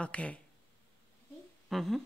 Okay. Okay. Mm-hmm.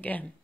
Again.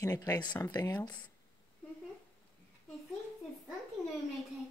Can you play something else? hmm I think there's something in my technique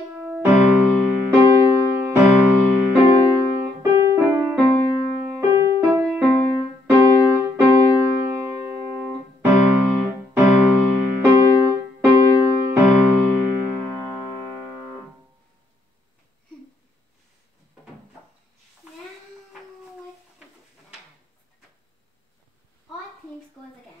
scores again.